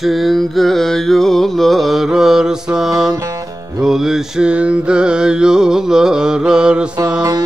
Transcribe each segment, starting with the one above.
İçinde yol ararsan Yol içinde yol ararsan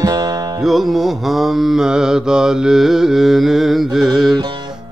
Yol Muhammed Ali'nindir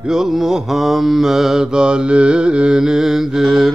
Yol Muhammed Ali'nindir.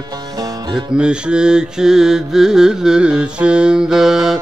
Yetmiş iki dil içinde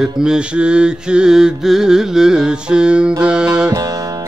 Yetmiş iki dil içinde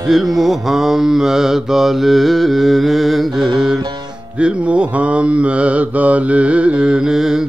Dil Muhammed Ali'nindir Dil Muhammed Ali'nindir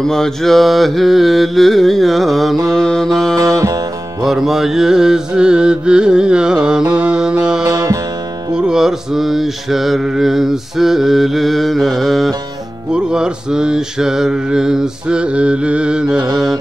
Varma cahilin yanına Varma Yezid'in yanına. Vurgarsın şerrin seline Vurgarsın şerrin seline.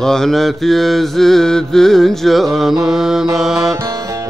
Lahnet Yezid'in canına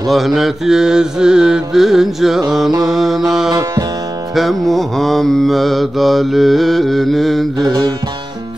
Lahnet Yezid'in canına. Tem Muhammed Ali'nindir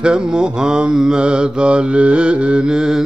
Muhammed Ali'nindir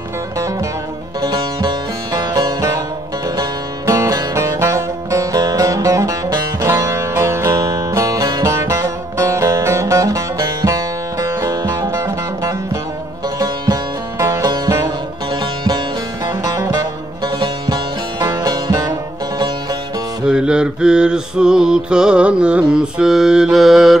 Söyler pir sultanım söyler.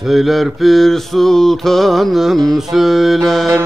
Söyler pir sultanım söyler.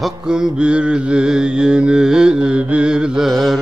Hakkın birliğini birler.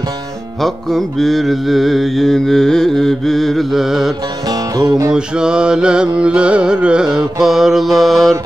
Hakkın birliğini birler. Doğmuş alemlere parlar.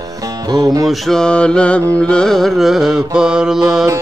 Doğmuş alemlere parlar.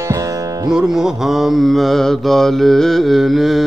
Nur Muhammed Ali'nindir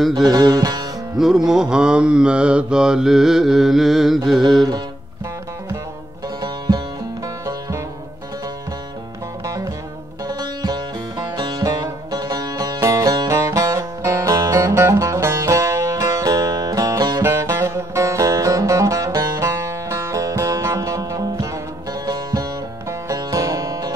Nur Muhammed Ali'nindir